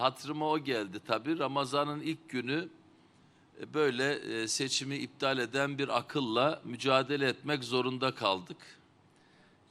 hatırıma o geldi tabii. Ramazan'ın ilk günü e, böyle e, seçimi iptal eden bir akılla mücadele etmek zorunda kaldık.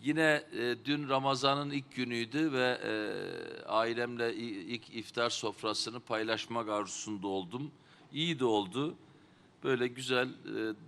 Yine e, dün Ramazan'ın ilk günüydü ve ailemle ilk iftar sofrasını paylaşmak arzusunda oldum. İyi de oldu. Böyle güzel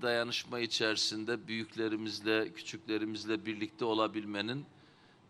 dayanışma içerisinde büyüklerimizle, küçüklerimizle birlikte olabilmenin,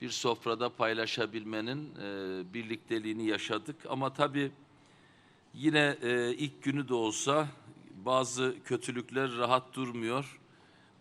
bir sofrada paylaşabilmenin e, birlikteliğini yaşadık. Ama tabii yine e, ilk günü de olsa bazı kötülükler rahat durmuyor.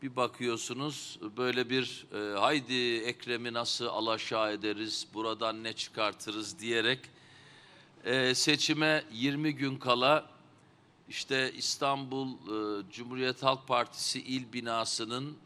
Bir bakıyorsunuz böyle bir e, haydi Ekrem'i nasıl alaşağı ederiz, buradan ne çıkartırız diyerek e, seçime 20 gün kala işte İstanbul e, Cumhuriyet Halk Partisi il binasının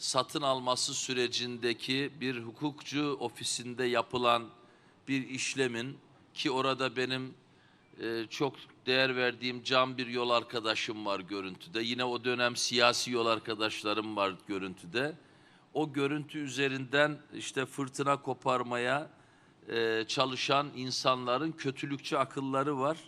satın alması sürecindeki bir hukukçu ofisinde yapılan bir işlemin ki orada benim e, çok değer verdiğim can bir yol arkadaşım var görüntüde. Yine o dönem siyasi yol arkadaşlarım var görüntüde. O görüntü üzerinden işte fırtına koparmaya e, çalışan insanların kötülükçü akılları var.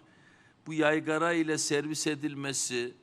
Bu yaygara ile servis edilmesi,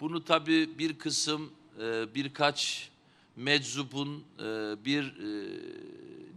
bunu tabii bir kısım e, birkaç meczubun e, bir e,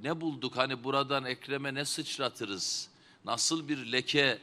ne bulduk? Hani buradan Ekrem'e ne sıçratırız, nasıl bir leke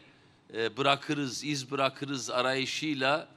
e, bırakırız, iz bırakırız arayışıyla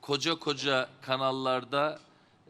koca koca kanallarda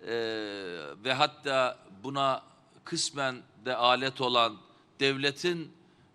e, ve hatta buna kısmen de alet olan devletin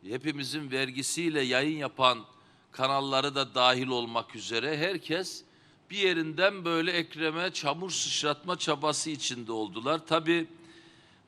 hepimizin vergisiyle yayın yapan kanalları da dahil olmak üzere herkes bir yerinden böyle Ekrem'e çamur sıçratma çabası içinde oldular. Tabii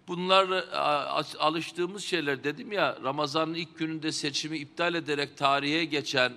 bunlar a- alıştığımız şeyler dedim ya Ramazan'ın ilk gününde seçimi iptal ederek tarihe geçen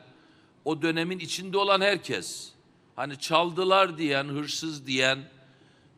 o dönemin içinde olan herkes hani çaldılar diyen, hırsız diyen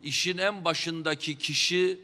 işin en başındaki kişi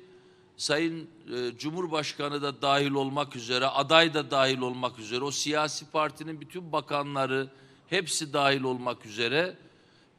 Sayın e, Cumhurbaşkanı da dahil olmak üzere, aday da dahil olmak üzere, o siyasi partinin bütün bakanları hepsi dahil olmak üzere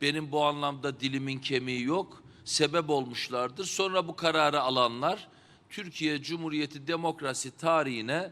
benim bu anlamda dilimin kemiği yok. Sebep olmuşlardır. Sonra bu kararı alanlar Türkiye Cumhuriyeti demokrasi tarihine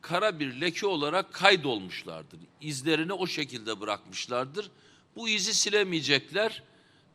kara bir leke olarak kaydolmuşlardır. İzlerini o şekilde bırakmışlardır. Bu izi silemeyecekler.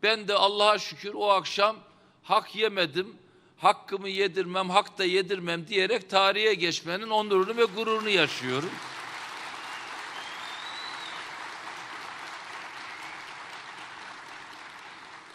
Ben de Allah'a şükür o akşam hak yemedim, hakkımı yedirmem, hak da yedirmem diyerek tarihe geçmenin onurunu ve gururunu yaşıyorum.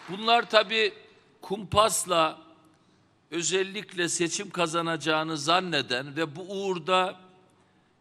Bunlar tabii kumpasla özellikle seçim kazanacağını zanneden ve bu uğurda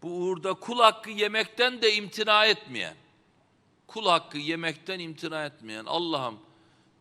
bu uğurda kul hakkı yemekten de imtina etmeyen, kul hakkı yemekten imtina etmeyen Allah'ım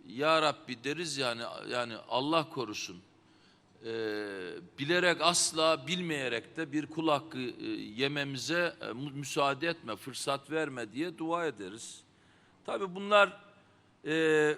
ya Rabbi deriz yani yani Allah korusun. Ee, bilerek asla bilmeyerek de bir kul hakkı e, yememize e, mü- müsaade etme, fırsat verme diye dua ederiz. Tabii bunlar e,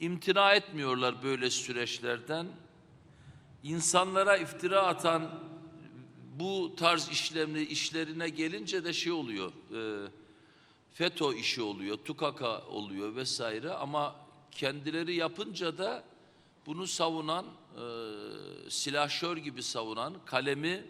imtina etmiyorlar böyle süreçlerden. İnsanlara iftira atan bu tarz işlemli işlerine gelince de şey oluyor. E, FETÖ işi oluyor, tukaka oluyor vesaire ama kendileri yapınca da bunu savunan, e, silahşör gibi savunan, kalemi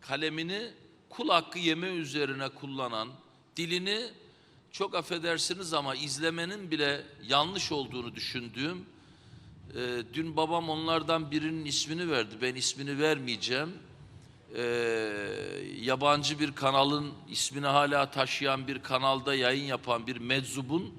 kalemini kul hakkı yeme üzerine kullanan, dilini çok affedersiniz ama izlemenin bile yanlış olduğunu düşündüğüm, e, dün babam onlardan birinin ismini verdi, ben ismini vermeyeceğim e, yabancı bir kanalın ismini hala taşıyan bir kanalda yayın yapan bir meczubun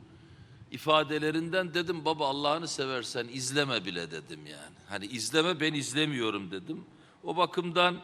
ifadelerinden dedim baba Allah'ını seversen izleme bile dedim yani. Hani izleme ben izlemiyorum dedim. O bakımdan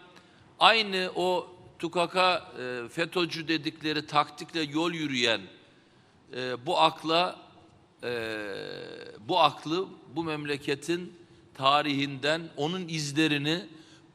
aynı o tukaka e, FETÖ'cü dedikleri taktikle yol yürüyen e, bu akla e, bu aklı bu memleketin tarihinden onun izlerini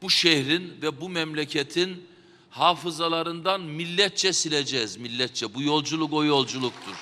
bu şehrin ve bu memleketin hafızalarından milletçe sileceğiz milletçe. Bu yolculuk o yolculuktur.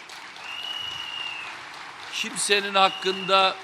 Kimsenin hakkında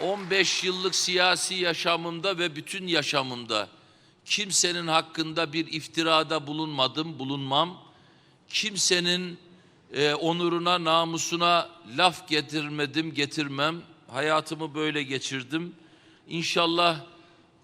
15 yıllık siyasi yaşamımda ve bütün yaşamımda kimsenin hakkında bir iftirada bulunmadım, bulunmam. Kimsenin e, onuruna, namusuna laf getirmedim, getirmem. Hayatımı böyle geçirdim. İnşallah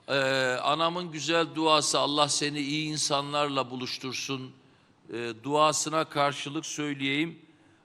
e, anamın güzel duası Allah seni iyi insanlarla buluştursun. e, duasına karşılık söyleyeyim.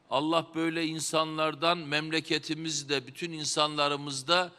Allah böyle insanlardan memleketimizde, bütün insanlarımızda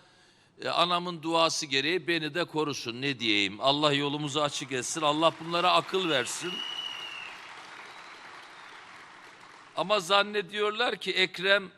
e, anamın duası gereği beni de korusun ne diyeyim. Allah yolumuzu açık etsin. Allah bunlara akıl versin. Ama zannediyorlar ki Ekrem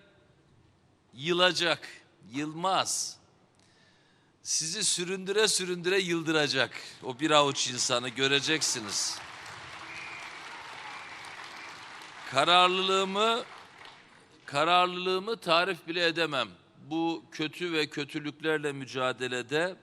yılacak. Yılmaz. Sizi süründüre süründüre yıldıracak. O bir avuç insanı göreceksiniz. Kararlılığımı kararlılığımı tarif bile edemem. Bu kötü ve kötülüklerle mücadelede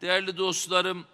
değerli dostlarım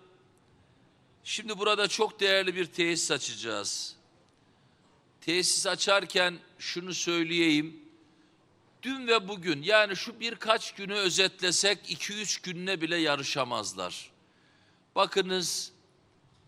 şimdi burada çok değerli bir tesis açacağız. Tesis açarken şunu söyleyeyim. Dün ve bugün yani şu birkaç günü özetlesek 2-3 gününe bile yarışamazlar. Bakınız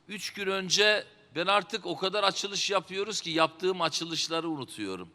üç gün önce ben artık o kadar açılış yapıyoruz ki yaptığım açılışları unutuyorum.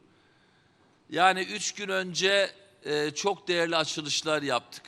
Yani üç gün önce e, çok değerli açılışlar yaptık.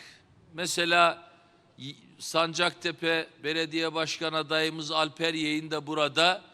Mesela Sancaktepe Belediye Başkan adayımız Alper Yeğin de burada.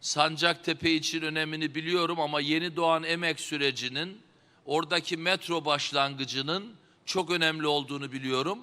Sancaktepe için önemini biliyorum ama yeni doğan emek sürecinin oradaki metro başlangıcının çok önemli olduğunu biliyorum.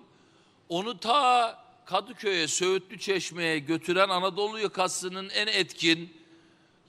Onu ta Kadıköy'e, Söğütlü Çeşme'ye götüren Anadolu yakasının en etkin,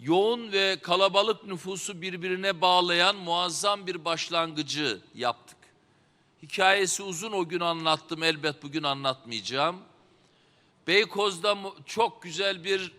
yoğun ve kalabalık nüfusu birbirine bağlayan muazzam bir başlangıcı yaptık. Hikayesi uzun o gün anlattım, elbet bugün anlatmayacağım. Beykoz'da çok güzel bir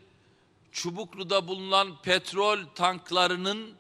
Çubuklu'da bulunan petrol tanklarının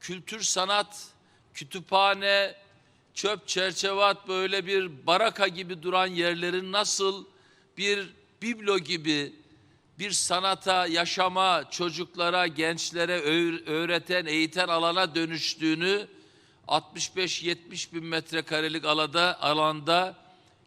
kültür sanat, kütüphane, çöp çerçevat böyle bir baraka gibi duran yerlerin nasıl bir biblo gibi bir sanata, yaşama, çocuklara, gençlere öğ- öğreten, eğiten alana dönüştüğünü 65-70 bin metrekarelik alanda, alanda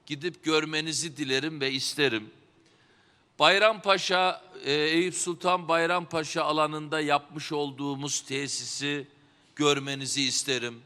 gidip görmenizi dilerim ve isterim. Bayrampaşa, Eyüp Sultan Bayrampaşa alanında yapmış olduğumuz tesisi görmenizi isterim.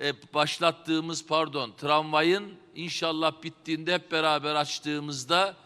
E, başlattığımız pardon tramvayın inşallah bittiğinde hep beraber açtığımızda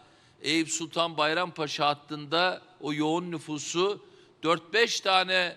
Eyüp Sultan Bayrampaşa hattında o yoğun nüfusu 4-5 tane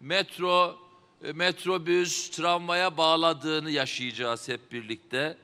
metro, e, metrobüs, tramvaya bağladığını yaşayacağız hep birlikte.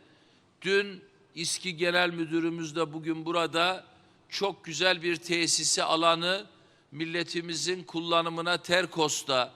Dün İSKİ Genel Müdürümüz de bugün burada çok güzel bir tesisi alanı milletimizin kullanımına Terkos'ta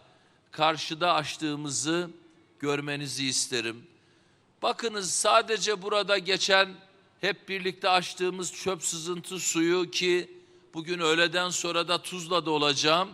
karşıda açtığımızı görmenizi isterim. Bakınız sadece burada geçen hep birlikte açtığımız çöp sızıntı suyu ki bugün öğleden sonra da Tuzla'da olacağım.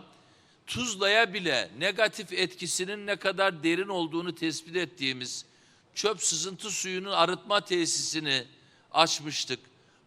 Tuzla'ya bile negatif etkisinin ne kadar derin olduğunu tespit ettiğimiz çöp sızıntı suyunun arıtma tesisini açmıştık.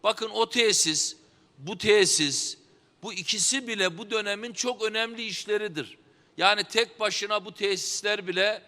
Bakın o tesis, bu tesis, bu ikisi bile bu dönemin çok önemli işleridir. Yani tek başına bu tesisler bile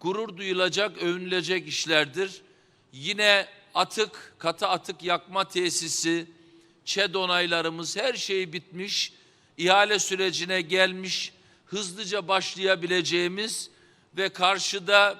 gurur duyulacak, övünülecek işlerdir. Yine atık, katı atık yakma tesisi, ÇED onaylarımız her şey bitmiş, ihale sürecine gelmiş, hızlıca başlayabileceğimiz ve karşıda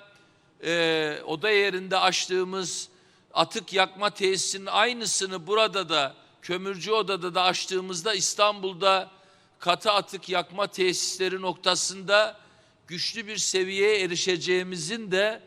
e, oda yerinde açtığımız atık yakma tesisinin aynısını burada da kömürcü odada da açtığımızda İstanbul'da katı atık yakma tesisleri noktasında güçlü bir seviyeye erişeceğimizin de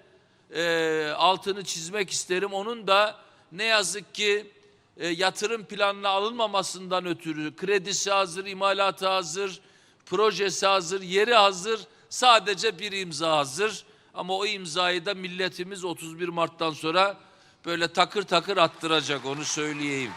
e, altını çizmek isterim. Onun da ne yazık ki e, yatırım planına alınmamasından ötürü kredisi hazır, imalatı hazır, projesi hazır, yeri hazır, sadece bir imza hazır. Ama o imzayı da milletimiz 31 Mart'tan sonra böyle takır takır attıracak onu söyleyeyim.